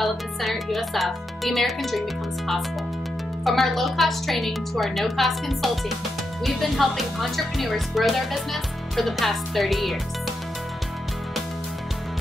Development Center at USF, the American dream becomes possible. From our low-cost training to our no-cost consulting, we've been helping entrepreneurs grow their business for the past 30 years.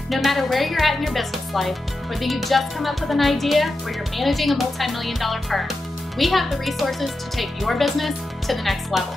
No matter where you're at in your business life, whether you've just come up with an idea or you're managing a multi-million dollar firm, we have the resources to take your business to the next level.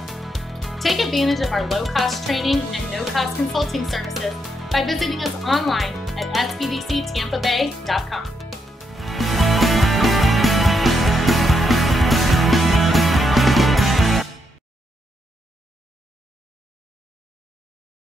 Take advantage of our low-cost training and no-cost consulting services by visiting us online at sbdctampabay.com.